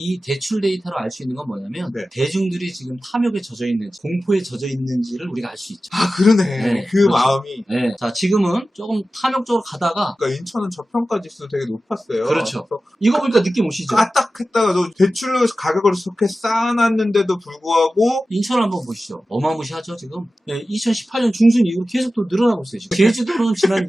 이 대출 데이터로 알 수 있는 건 뭐냐면 네. 대중들이 지금 탐욕에 젖어 있는지 공포에 젖어 있는지를 우리가 알 수 있죠. 아 그러네. 네, 그 그렇죠. 마음이. 네. 자 지금은 조금 탐욕적으로 가다가 그러니까 인천은 저평가 지수 되게 높았어요. 그렇죠. 이거 보니까 느낌 오시죠? 까딱했다가 도 대출로 가격을 그렇게 쌓아놨는데도 불구하고 인천 한번 보시죠. 어마무시하죠, 지금. 2018년 중순 이후로 계속 또 늘어나고 있어요. 지금. 제주도는 지난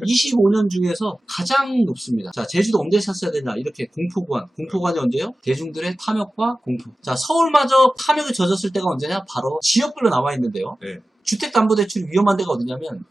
25년 중에서 가장 높습니다. 자, 제주도 언제 샀어야 되냐? 이렇게 공포구간. 공포구간이 언제요? 대중들의 탐욕과 공포. 자, 서울마저 탐욕에 젖었을 때가 언제냐? 바로 지역별로 나와 있는데요. 네. 주택담보대출이 위험한 데가 어디냐면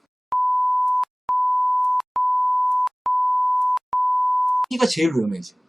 여기가 제일 위험해, 지금.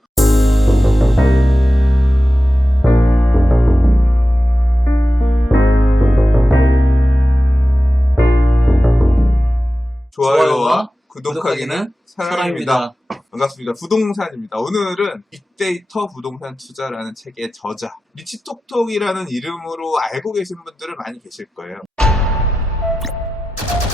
좋아요와 구독하기는 구독하기는 사랑입니다. 사랑입니다. 반갑습니다. 부동산입니다. 오늘은 빅데이터 부동산 투자라는 책의 저자 리치톡톡이라는 이름으로 알고 계신 분들은 많이 계실 거예요.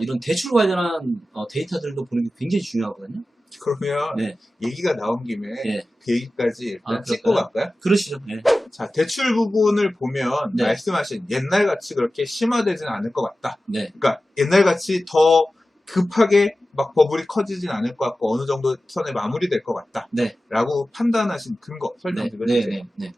이런 대출 관련한 어, 데이터들도 보는 게 굉장히 중요하거든요. 그러면 네. 얘기가 나온 김에 네. 그 얘기까지 일단 아, 찍고? 갈까요? 그러시죠. 네. 자, 대출 부분을 보면 네. 말씀하신 옛날 같이 그렇게 심화되지는 않을 것 같다. 네. 그러니까 옛날 같이 더 급하게 막 버블이 커지진 않을 것 같고 어느 정도 선에 마무리될 것 같다. 네. 라고 판단하신 근거 설명 네, 좀 네, 해주세요. 네, 네.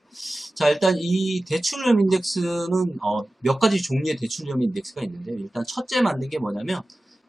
자, 일단 이 대출료임 인덱스는 어, 몇 가지 종류의 대출료임 인덱스가 있는데 일단 첫째 만든 게 뭐냐면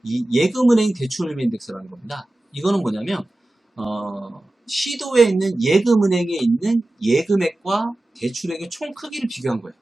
이 예금은행 대출료임 인덱스라는 겁니다. 이거는 뭐냐면 어, 시도에 있는 예금은행에 있는 예금액과 대출액의 총 크기를 비교한 거예요.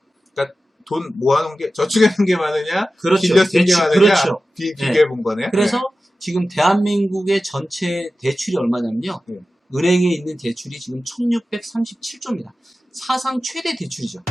돈 모아놓은 게 저축해놓은 게 많으냐 그렇죠. 빌려 쓴 게 많으냐 그렇죠. 비, 네. 비교해 본 거네. 그래서 지금 대한민국의 전체 대출이 얼마냐면요. 네. 은행에 있는 대출이 지금 1637조입니다. 사상 최대 대출이죠.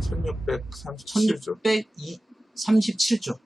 1637조. 1637조.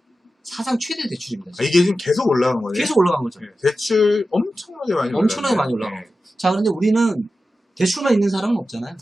사상 최대 대출입니다. 아, 이게 지금 계속 올라간 거네. 계속 올라간 거죠. 네, 대출 엄청나게 많이 엄청나게 올랐네. 많이 올라간 네, 자, 그런데 우리는 대출만 있는 사람은 없잖아요.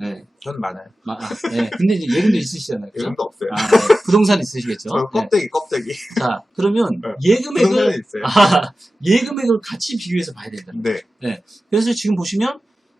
네. 전 많아요. 마- 아, 네. 근데 이제 예금도 있으시잖아요. 그죠? 예금도 없어요. 아, 네. 부동산 있으시겠죠? 저 네. 껍데기 껍데기. 자, 그러면 네. 예금액을. 아, 예금액을 같이 비교해서 봐야 된다. 네. 그래서 지금 보시면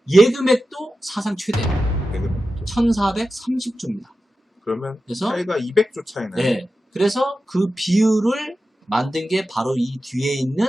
예금액도 사상 최대 예금. 1430조입니다. 그러면 그래서 차이가 200조 차이 나요. 네. 그래서 그 비율을 만든 게 바로 이 뒤에 있는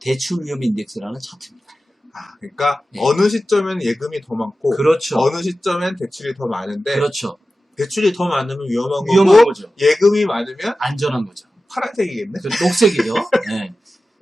대출 위험 인덱스라는 차트입니다. 아, 그러니까 네. 어느 시점엔 예금이 더 많고 그렇죠. 어느 시점엔 대출이 더 많은데 그렇죠. 대출이 더 많으면 위험한 위험한 거고 거죠. 예금이 많으면 안전한 거죠. 파란색이겠네. 그 녹색이죠. 네.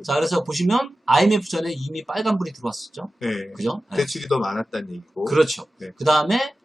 자, 그래서 보시면 IMF 전에 이미 빨간불이 들어왔었죠. 네. 그죠? 네. 대출이 더 많았다는 얘기고. 그렇죠. 네. 그 다음에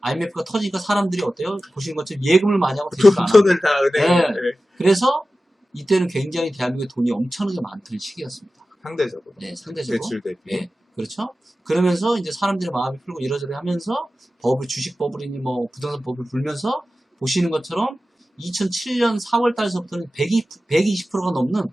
IMF가 터지니까 사람들이 어때요? 보시는 것처럼 예금을 많이 하고 대출 안 하고. 돈을 다 은행에 네. 네. 그래서 이때는 굉장히 대한민국에 돈이 엄청나게 많던 시기였습니다. 상대적으로. 네, 상대적으로. 대출 대비. 네, 그렇죠. 그러면서 이제 사람들의 마음이 풀고 이러저러 하면서 법을 주식 법이니 뭐 부동산 법을 불면서 보시는 것처럼 2007년 4월 달서부터는 120, 120%가 넘는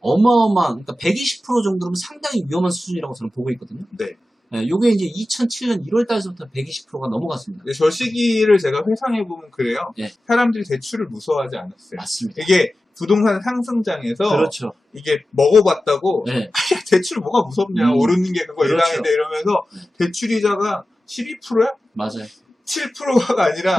어마어마한 그러니까 120% 정도면 상당히 위험한 수준이라고 저는 보고 있거든요. 네. 네, 요게 이제 2007년 1월 달서부터 120%가 넘어갔습니다. 근데 저 시기를 제가 회상해 보면 그래요. 네. 사람들이 대출을 무서워하지 않았어요. 맞습니다. 이게 부동산 상승장에서 그렇죠. 이게 먹어봤다고 네, 야, 대출 뭐가 무섭냐 음. 오르는 게 그거 그렇죠. 일당인데 이러면서 네. 대출 이자가 12%야? 맞아요. 7%가 아니라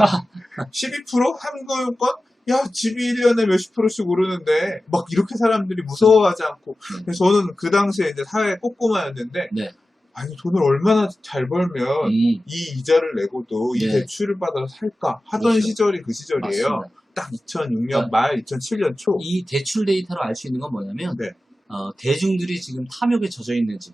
12% 한국권 야 집이 1년에 몇십 프로씩 오르는데 막 이렇게 사람들이 무서워하지 않고 네. 그래서 저는 그 당시에 이제 사회 꼬꼬마였는데 네. 아니 돈을 얼마나 잘 벌면 음, 이 이자를 내고도 이 네. 대출을 받아서 살까 하던 그렇죠. 시절이 그 시절이에요. 맞습니다. 딱 2006년 그러니까 말 2007년 초. 이 대출 데이터로 알 수 있는 건 뭐냐면 네. 어, 대중들이 지금 탐욕에 젖어 있는지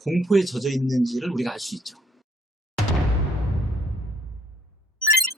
공포에 젖어 있는지를 우리가 알 수 있죠.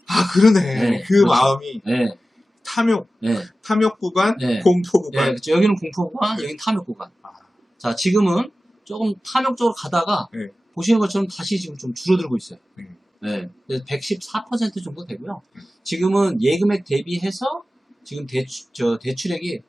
아 그러네. 네, 그 그렇죠. 마음이 네, 탐욕, 네, 탐욕 구간, 네. 공포 네, 구간. 그렇죠. 여기는 공포 구간, 여기는 탐욕 구간. 아. 자, 지금은 조금 탐욕적으로 가다가 네. 보시는 것처럼 다시 지금 좀 줄어들고 있어요. 네. 네, 그래서 114% 정도 되고요. 지금은 예금액 대비해서 지금 대출, 저 대출액이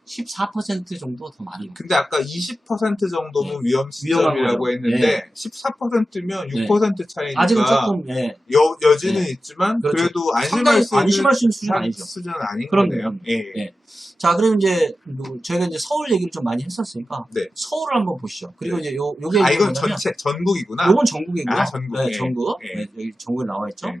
14% 정도 더 많은 거예요. 근데 아까 20% 정도면 위험 위험한 시점이라고. 했는데 14%면 네. 6% 차이니까 아직은 조금 예, 여, 여지는 네. 있지만 그렇죠. 그래도 상당히 안심할 수 있는 안심할 수 있는 수준 아니죠. 수준은 아닌 그럼요. 거네요. 예. 예. 자, 그리고 이제 뭐 저희가 이제 서울 얘기를 좀 많이 했었으니까 네. 서울을 한번 보시죠. 그리고 네. 이제 요 요게 아 이건 전체 전국이구나. 요건 전국이고요. 아, 전국. 네, 예. 전국. 예. 네, 여기 전국에 나와 있죠. 예.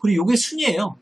그리고 요게 순이에요.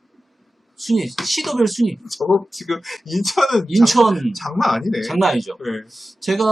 순위, 시도별 순위. 저거 지금 인천은 인천 장, 장난 아니네. 장난 아니죠. 예. 제가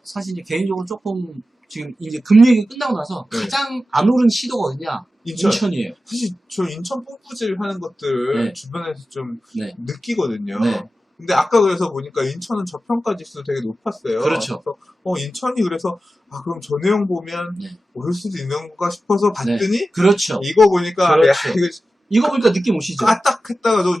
사실 이제 개인적으로 조금 지금 이제 금리가 끝나고 나서 네. 가장 안 오른 시도가 어디냐? 인천. 인천이에요. 사실 저 인천 뽕뿌질 하는 것들 네. 주변에서 좀 네. 느끼거든요. 네. 근데 아까 그래서 보니까 인천은 저평가 지수 되게 높았어요. 그렇죠. 그래서 어 인천이 그래서 아 그럼 저 내용 보면 네. 오를 수도 있는 건가 싶어서 봤더니 그렇죠. 이거 보니까 그렇죠. 야, 이거 이거 보니까 느낌 오시죠? 까딱 했다가 너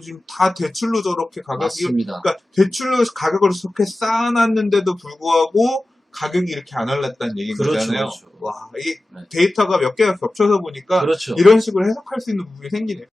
지금 다 대출로 저렇게 가격이 맞습니다. 그러니까 대출로 가격을 저렇게 쌓아놨는데도 불구하고 가격이 이렇게 안 올랐다는 얘기인 그렇죠. 그렇죠. 와 이게 네. 데이터가 몇 개가 겹쳐서 보니까 그렇죠. 이런 식으로 해석할 수 있는 부분이 생기네요.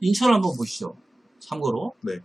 인천 한번 보시죠. 참고로. 네.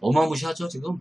어마무시하죠, 지금?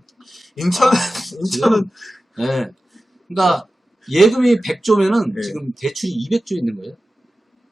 인천 아, 인천은 네. 그러니까 예금이 100조면은 네. 지금 대출이 200조 있는 거예요.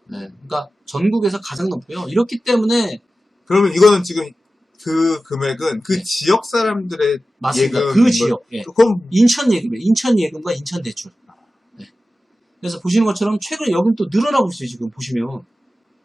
네. 그러니까 전국에서 가장 높고요. 이렇기 때문에 그러면 이거는 지금 그 금액은 그 네. 지역 사람들의 맞습니다. 예금인 그 지역. 예. 그럼 인천 예금이에요. 인천 예금과 인천 대출. 네. 그래서 보시는 것처럼 최근에 여금 또 늘어나고 있어요. 지금 보시면.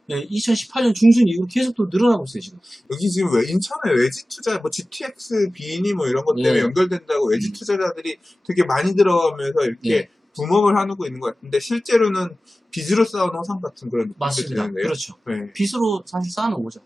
네, 2018년 중순 이후로 계속 또 늘어나고 있어요. 지금. 여기 지금 왜 인천에 외지 투자 뭐 GTX 비니 뭐 이런 것 때문에 네. 연결된다고 외지 음. 투자자들이 되게 많이 들어가면서 이렇게 네. 붐업을 하고 있는 것 같은데 실제로는 빚으로 쌓은 허상 같은 그런 느낌이 맞습니다. 드는데요. 그렇죠. 네. 빚으로 사실 쌓아놓은 거죠.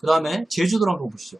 그 다음에 제주도를 한번 보시죠.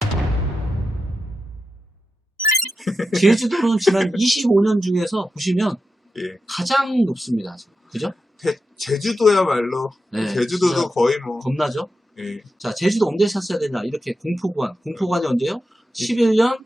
제주도는 지난 25년 중에서 보시면 예. 가장 높습니다. 지금. 그죠? 대- 제주도야말로 네, 제주도도 진짜 거의 뭐 겁나죠? 예. 자, 제주도 언제 샀어야 되냐? 이렇게 공포구간. 공포구간이 언제요? 11년,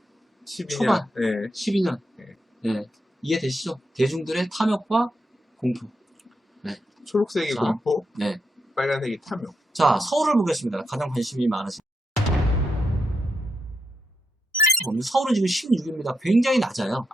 12년. 초반. 예. 12년. 네. 네. 이해되시죠? 대중들의 탐욕과 공포. 초록색이 자. 공포, 네. 빨간색이 탐욕. 자, 서울을 보겠습니다. 가장 관심이 많으신. 서울은 지금 16입니다. 굉장히 낮아요.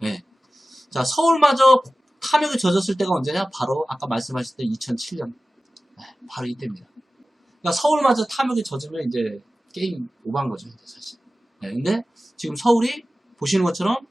네. 자, 서울마저 탐욕에 젖었을 때가 언제냐? 바로 아까 말씀하실 때 2007년. 네, 바로 이때입니다. 그러니까 서울마저 탐욕에 젖으면 이제 게임 오버한 거죠, 사실. 네, 근데 지금 서울이 보시는 것처럼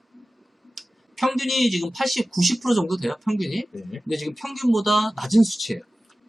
평균이 지금 80, 90% 정도 돼요, 평균이. 네. 근데 지금 평균보다 낮은 수치예요.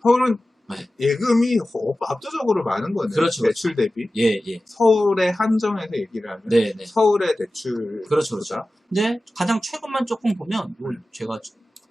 서울은 네. 예금이 어, 압도적으로 많은 거네요. 그렇죠, 대출 대비. 예, 예. 서울의 한정에서 얘기를 하면 네, 네. 서울의 대출 그렇죠, 보다. 근데 가장 최근만 조금 보면 요 음. 제가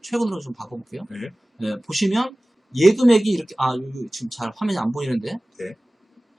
최근으로 좀 바꿔 볼게요. 네. 네, 보시면 예금액이 이렇게 아 지금 잘 화면이 안 보이는데 네.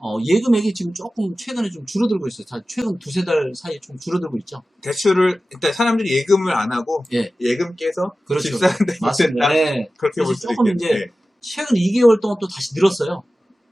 어, 예금액이 지금 조금 최근에 좀 줄어들고 있어요. 자, 최근 두세 달 사이에 좀 줄어들고 있죠. 대출을 일단 사람들이 예금을 안 하고 예. 예금 깨서 그렇죠. 집 사는데 맞습니다. 네. 그렇게 볼 수도 조금 있겠네. 이제 최근 2개월 동안 또 다시 늘었어요.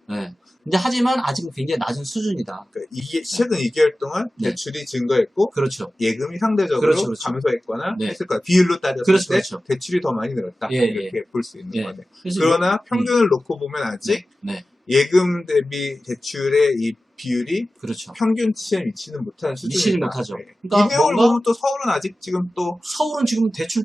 네. 근데 하지만 아직은 굉장히 낮은 수준이다. 그러니까 이게 최근 2개월 동안 네. 대출이 증가했고 그렇죠. 예금이 상대적으로 그렇죠, 그렇죠. 감소했거나 네. 했을 거야. 비율로 따졌을 그렇죠, 때 그렇죠. 대출이 더 많이 늘었다. 예, 이렇게 볼수 있는 예. 거네. 그러나 요- 평균을 놓고 보면 아직 네, 예금 대비 대출의 이 비율이 그렇죠. 평균치에 미치는 못하는 수준이다. 미치는 못하죠. 네. 그러니까 이 내용을 뭔가- 보면 또 서울은 아직 지금 또 서울은 지금 대출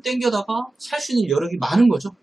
땡겨다가 살 수 있는 여력이 많은 거죠.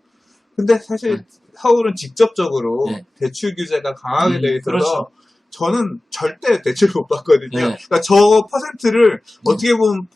근데 사실 네. 서울은 직접적으로 네. 대출 규제가 강하게 음, 돼 있어서 그렇죠. 저는 절대 대출을 못 받거든요. 네. 그러니까 저 퍼센트를 어떻게 보면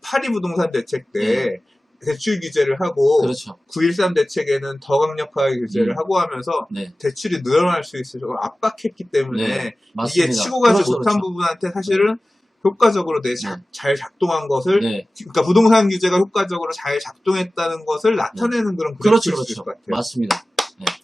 파리 부동산 대책 때 대출 규제를 하고 네. 그렇죠. 9.13 대책에는 더 강력하게 규제를 음. 하고 하면서 네. 대출이 늘어날 수 있어서 압박했기 때문에 네. 이게 치고 가지 그렇죠, 못한 그렇죠. 부분한테 사실은 효과적으로 내 작- 네. 잘 작동한 것을 네, 그러니까 부동산 규제가 효과적으로 잘 작동했다는 것을 나타내는 그런 그렇죠, 그래프일 수 있을 그렇죠. 것 같아요. 맞습니다.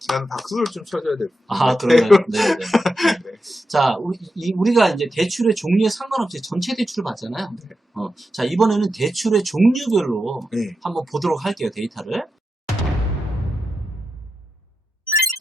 난 박수를 좀 쳐줘야 될것 아, 같아요. 그러네요. 네, 네. 네. 자, 우리, 이- 우리가 이제 대출의 종류에 상관없이 전체 대출을 받잖아요. 네. 어, 자, 이번에는 대출의 종류별로 네. 한번 보도록 할게요, 데이터를.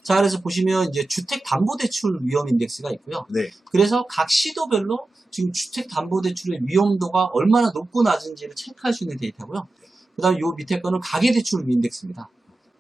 자, 그래서 보시면 이제 주택담보대출 위험 인덱스가 있고요. 네. 그래서 각 시도별로 지금 주택담보대출의 위험도가 얼마나 높고 낮은지를 체크할 수 있는 데이터고요. 그 다음에 요 밑에 거는 가계대출 인덱스입니다.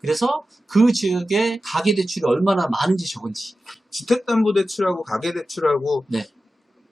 그래서 그 지역의 가계대출이 얼마나 많은지 적은지. 주택담보대출하고 가계대출하고 네.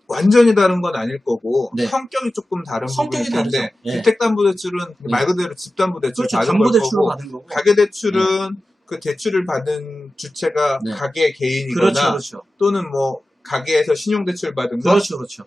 완전히 다른 건 아닐 거고 네. 성격이 조금 다른 성격이 부분일 텐데 다르죠. 예. 주택담보대출은 네. 말 그대로 집담보대출 그렇죠. 받은 걸 담보대출로 거고 받은 거고. 가계대출은 그 대출을 받은 주체가 네. 가게 개인이거나 그렇죠, 그렇죠. 또는 뭐 가게에서 신용대출 받은 거 그렇죠, 그렇죠.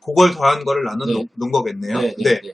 그걸 더한 거를 나눠 네. 놓- 놓은 거겠네요. 네, 네. 네, 네.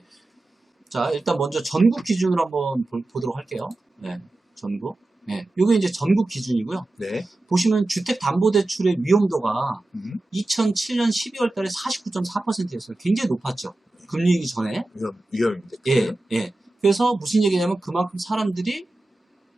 자, 일단 먼저 전국 기준으로 한번 보, 보도록 할게요. 네, 전국. 네, 이게 이제 전국 기준이고요. 네. 보시면 주택담보대출의 위험도가 음, 2007년 12월 달에 49.4%였어요. 굉장히 높았죠. 금리이기 전에. 위험, 위험인데. 예, 예. 그래서 무슨 얘기냐면 그만큼 사람들이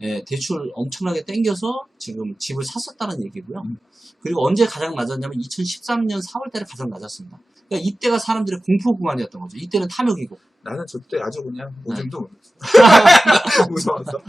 예, 대출 엄청나게 땡겨서 지금 집을 샀었다는 얘기고요. 음. 그리고 언제 가장 낮았냐면 2013년 4월 달에 가장 낮았습니다. 그러니까 이때가 사람들의 공포 구간이었던 거죠. 이때는 탐욕이고. 나는 저때 아주 그냥 네. 오줌도 못 무서웠어.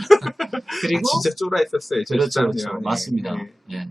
그리고 아, 진짜 쫄아 있었어요. 그렇죠, 2013년. 그렇죠. 예, 맞습니다. 예. 예.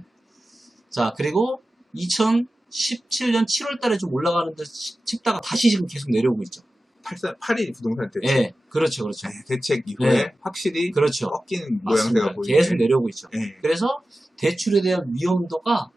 자, 그리고 2017년 7월 달에 좀 올라가는 듯 싶다가 다시 지금 계속 내려오고 있죠. 84, 82 부동산 대책. 예, 그렇죠, 그렇죠. 네, 대책 이후에 네. 확실히 그렇죠. 꺾이는. 모양새가 보이네. 계속 내려오고 있죠. 예. 그래서 대출에 대한 위험도가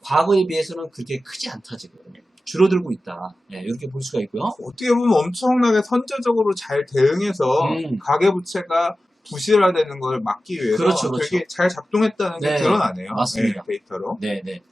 과거에 비해서는 그렇게 크지 않다 지금 줄어들고 있다. 예, 이렇게 볼 수가 있고요. 어떻게 보면 엄청나게 선제적으로 잘 대응해서 음. 가계부채가 부실화되는 걸 막기 위해서 그렇죠, 그렇죠. 되게 잘 작동했다는 게 네, 드러나네요. 맞습니다. 네, 데이터로. 네, 네.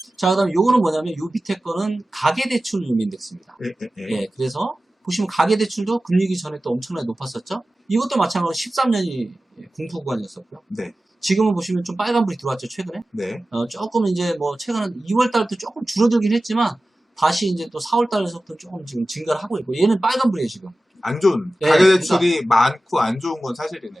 자, 그 다음 요거는 뭐냐면 요 밑에 거는 가계대출 유인덱스입니다. 예, 예, 예. 예, 그래서 보시면 가계대출도 금리기 전에 또 엄청나게 높았었죠. 이것도 마찬가지로 13년이 공포 구간이었었고요. 네, 지금은 보시면 좀 빨간불이 들어왔죠, 최근에. 네. 어, 조금 이제 뭐 최근에 2월 달부터 조금 줄어들긴 했지만 다시 이제 또 4월 달에서부터 조금 지금 증가를 하고 있고 얘는 빨간불이에요 지금 안 좋은 네, 가계 대출이 많고 안 좋은 건 사실이네.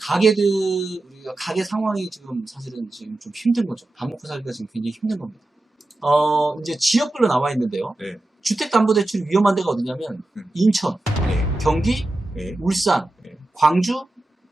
가게들 우리가 가게 상황이 지금 사실은 지금 좀 힘든 거죠 밥 먹고 살기가 지금 굉장히 힘든 겁니다 어 이제 지역별로 나와 있는데요 네. 주택담보대출이 위험한 데가 어디냐면 음. 인천 네, 경기 네. 울산 네. 광주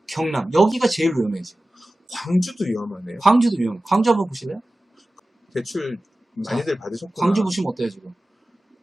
경남 여기가 제일 위험해요 지금 광주도 위험하네요. 광주도 위험해 광주 한번 보실래요 대출 많이들 받으셨구나. 광주 보시면 어때요 지금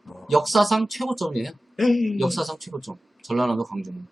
어. 역사상 최고점이에요 에이. 역사상 최고점. 전라남도 광주는.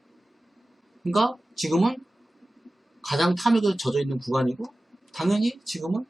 그러니까 지금은 가장 탐욕에 젖어 있는 구간이고 당연히 지금은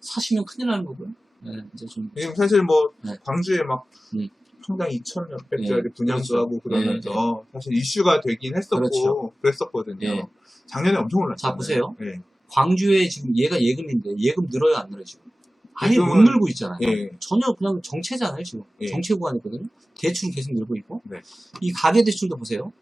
사시면 큰일 나는 거고요. 네, 이제 좀 지금 사실 뭐 네. 광주에 막 음. 평당 2천 몇백짜리 네, 분양도 그렇죠. 하고 그러면서 사실 이슈가 되긴 했었고 그렇죠. 그랬었거든요 네. 작년에 엄청 올랐잖아요. 자, 보세요. 네. 광주에 지금 얘가 예금인데 예금 늘어요 안 늘어요 지금? 아예 못 늘고 있잖아요. 예. 전혀 그냥 정체잖아요 지금. 예. 정체 구간이거든요. 대출은 계속 늘고 있고 네. 이 가계 대출도 보세요.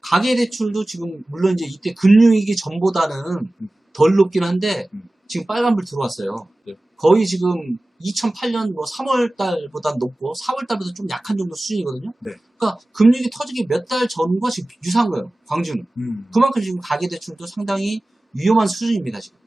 가계 대출도 지금 물론 이제 이때 금융위기 전보다는 음. 덜 높긴 한데 음. 지금 빨간불 들어왔어요. 네. 거의 지금 2008년 뭐 3월 달보다 높고 4월 달보다 좀 약한 정도 수준이거든요. 네. 그러니까 금융위기 터지기 몇 달 전과 지금 유사한 거예요. 광주는. 음. 그만큼 지금 가계 대출도 상당히 위험한 수준입니다, 지금.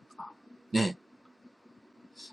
네.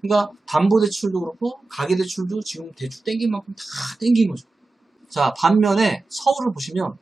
그러니까 담보 대출도 그렇고 가계 대출도 지금 대출 땡긴 만큼 다 땡긴 거죠. 자, 반면에 서울을 보시면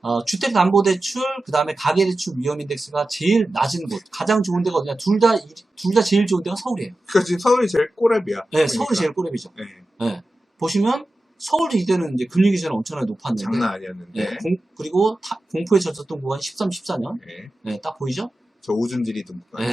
어, 주택 담보 대출, 그 다음에 가계 대출 위험 인덱스가 제일 낮은 곳, 가장 좋은 데가 어디냐? 둘 다 둘 다 제일 좋은 데가 서울이에요. 그러니까 지금 서울이 제일 꼬랩이야. 네, 서울이 제일 꼬랩이죠. 네, 네. 보시면 서울도 이때는 이제 전에 엄청나게 높았는데 장난 아니었는데. 네, 공- 그리고 타- 공포에 젖었던 구간이 13, 14년. 네. 네, 딱 보이죠? 저 오줌질이 등가 네.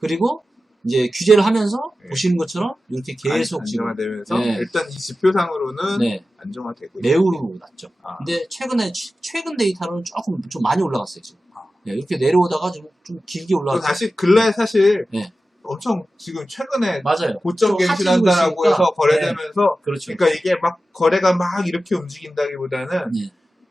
그리고 이제 규제를 하면서 네. 보시는 것처럼 이렇게 계속 지금 안정화되면서 네. 일단 이 지표상으로는 네, 안정화되고 매우. 낮죠. 아, 근데 최근에 최- 최근 데이터로는 조금 좀 많이 올라갔어요 지금. 네, 이렇게 내려오다가 좀, 좀 길게 또 올라갔죠. 다시 근래 사실 네. 엄청 지금 최근에 맞아요. 고점 좀 갱신한다라고 해서. 거래되면서 그렇죠. 그러니까 이게 막 거래가 막 이렇게 움직인다기보다는 네.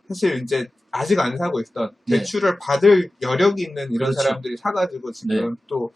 사실 이제 아직 안 사고 있던 네. 대출을 받을 여력이 있는 이런 그렇죠. 사람들이 사가지고 지금 또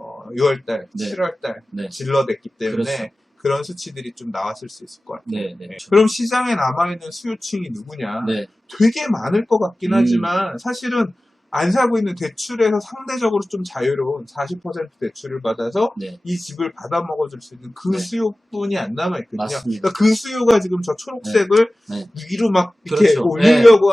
어, 6월달, 네. 7월달 네. 질러댔기 때문에 그렇죠. 그런 수치들이 좀 나왔을 수 있을 것 같아요. 네, 네. 네. 그럼 시장에 남아있는 수요층이 누구냐? 네, 되게 많을 것 같긴 음. 하지만 사실은 안 사고 있는 대출에서 상대적으로 좀 자유로운 40% 대출을 받아서 네. 이 집을 받아 먹어줄 수 있는 그 네. 수요뿐이 안 남아있거든요. 그러니까 그 수요가 지금 저 초록색을 네. 위로 막 이렇게 그렇죠. 올리려고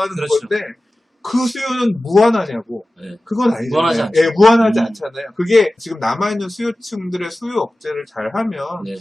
하는 그렇죠. 건데 그 수요는 무한하냐고. 네. 그건 아니잖아요. 무한하지 않죠. 예, 무한하지 음. 않잖아요. 그게 지금 남아있는 수요층들의 수요 억제를 잘 하면 네.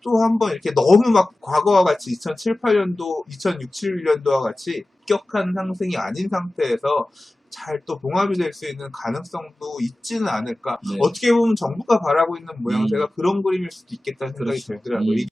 또 한번 이렇게 너무 막 과거와 같이 2007, 8년도, 2006, 7년도와 같이 급격한 상승이 아닌 상태에서 잘 또 봉합이 될 수 있는 가능성도 있지는 않을까. 네. 어떻게 보면 정부가 바라고 있는 모양새가 음. 그런 그림일 수도 있겠다는 생각이 그렇죠. 들더라고요. 음.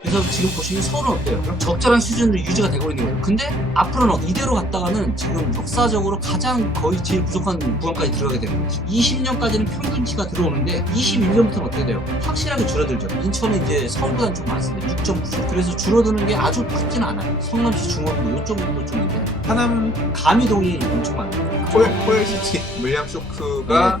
그래서 지금 보시면 서울은 어때요? 적절한 수준으로 유지가 되고 있는 거예요. 근데 앞으로는 이대로 갔다가는 지금 역사적으로 가장 거의 제일 부족한 구간까지 들어가게 되는 거죠. 20년까지는 평균치가 들어오는데 21년부터는 어떻게 돼요? 확실하게 줄어들죠. 인천은 이제 서울보다는 좀 많습니다. 6.9. 그래서 줄어드는 게 아주 크진 않아요. 성남시 중원도 이쪽 정도 쪽인데 하남 가미동이 엄청 많아요. 코엘시티 물량 쇼크가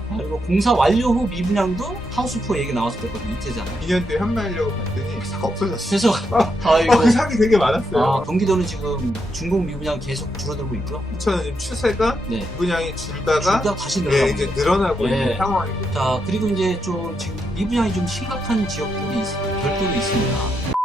네. 그리고 공사 완료 후 미분양도 하우스포 얘기 나왔을 때거든요. 이태잖아. 2년 뒤에 환마하려고 봤더니 사가 없어졌어요. 그래서 아이고. 아, 그 사기 되게 많았어요. 아, 경기도는 지금 중공 미분양 계속 줄어들고 있고요. 인천은 지금 추세가 네. 분양이 줄다가 줄다 다시 늘어나고 예, 이제 있어요. 늘어나고 네. 있는 상황이고 자 그리고 이제 좀 지금 미분양이 좀 심각한 지역들이 있- 별도로 있습니다.